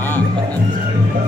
아!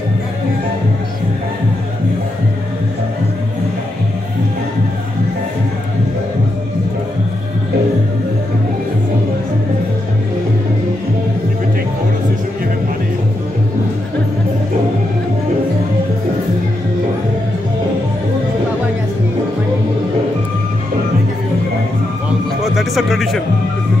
Is a tradition.